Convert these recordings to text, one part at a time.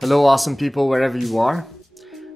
Hello, awesome people, wherever you are.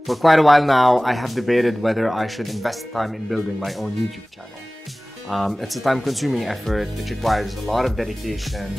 For quite a while now, I have debated whether I should invest time in building my own YouTube channel. Um, it's a time consuming effort which requires a lot of dedication,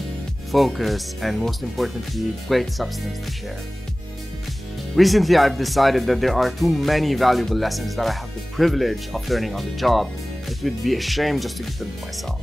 focus, and most importantly, great substance to share. Recently, I've decided that there are too many valuable lessons that I have the privilege of learning on the job. It would be a shame just to keep them to myself.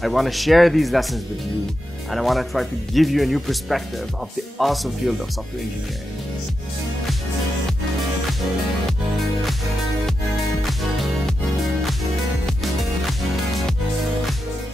I want to share these lessons with you, and I want to try to give you a new perspective of the awesome field of software engineering.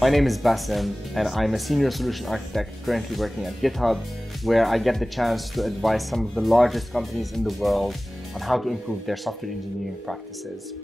My name is Bassem, and I'm a senior solution architect currently working at GitHub, where I get the chance to advise some of the largest companies in the world on how to improve their software engineering practices.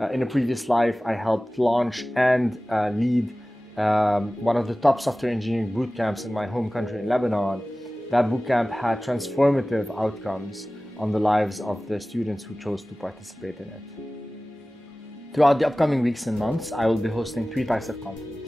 Uh, in a previous life, I helped launch and uh, lead um, one of the top software engineering boot camps in my home country in Lebanon. That boot camp had transformative outcomes on the lives of the students who chose to participate in it. Throughout the upcoming weeks and months, I will be hosting three types of content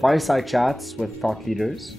fireside chats with thought leaders,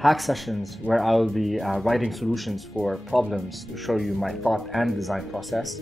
hack sessions where I will be uh, writing solutions for problems to show you my thought and design process,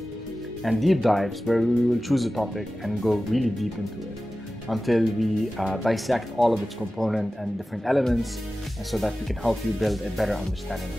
and deep dives where we will choose a topic and go really deep into it until we uh, dissect all of its components and different elements so that we can help you build a better understanding.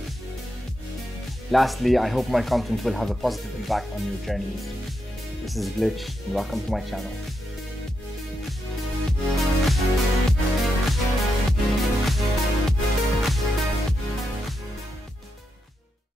Lastly, I hope my content will have a positive impact on your journeys. This is Glich and welcome to my channel.